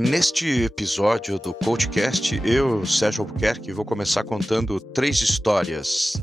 Neste episódio do Coachcast, eu, Sérgio Albuquerque, vou começar contando três histórias.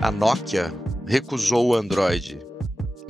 A Nokia recusou o Android,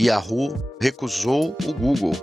Yahoo recusou o Google,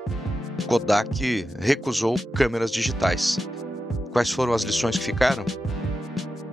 Kodak recusou câmeras digitais. Quais foram as lições que ficaram?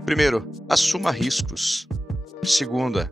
Primeiro, assuma riscos. Segunda,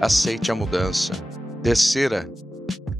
aceite a mudança. Terceira,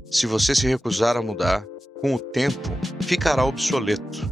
se você se recusar a mudar, com o tempo ficará obsoleto.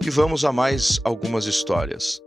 E vamos a mais algumas histórias.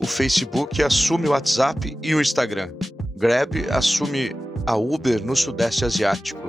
O Facebook assume o WhatsApp e o Instagram. Grab assume a Uber no Sudeste Asiático.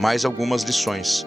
Mais algumas lições.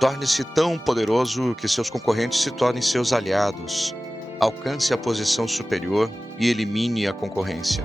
Torne-se tão poderoso que seus concorrentes se tornem seus aliados. Alcance a posição superior e elimine a concorrência.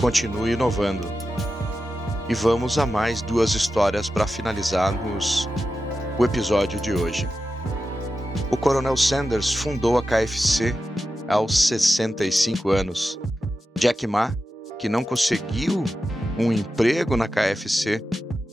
Continue inovando. E vamos a mais duas histórias para finalizarmos o episódio de hoje. O Coronel Sanders fundou a KFC aos 65 anos. Jack Ma, que não conseguiu um emprego na KFC,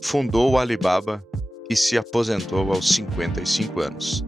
fundou o Alibaba e se aposentou aos 55 anos.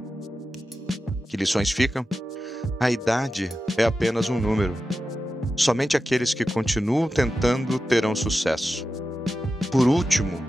Que lições ficam? A idade é apenas um número. Somente aqueles que continuam tentando terão sucesso. Por último,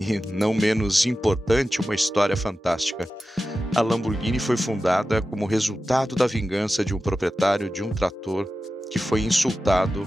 e não menos importante, uma história fantástica. A Lamborghini foi fundada como resultado da vingança de um proprietário de um trator que foi insultado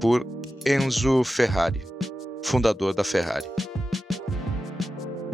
por Enzo Ferrari, fundador da Ferrari.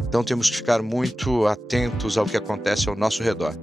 Então temos que ficar muito atentos ao que acontece ao nosso redor.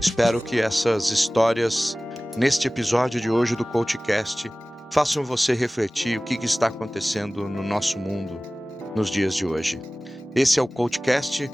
Espero que essas histórias, neste episódio de hoje do CoachCast, façam você refletir o que está acontecendo no nosso mundo nos dias de hoje. Esse é o CoachCast.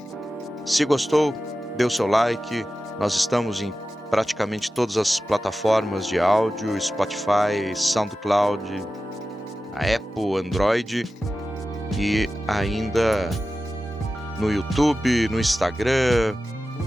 Se gostou, dê o seu like. Nós estamos em praticamente todas as plataformas de áudio, Spotify, SoundCloud, Apple, Android e ainda no YouTube, no Instagram,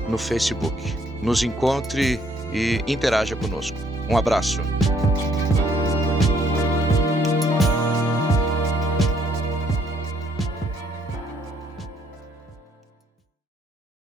no Facebook. Nos encontre e interaja conosco. Um abraço.